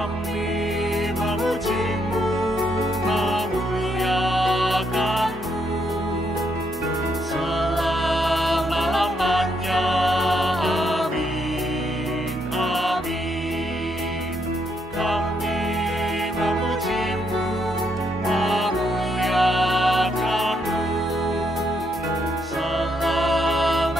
from me.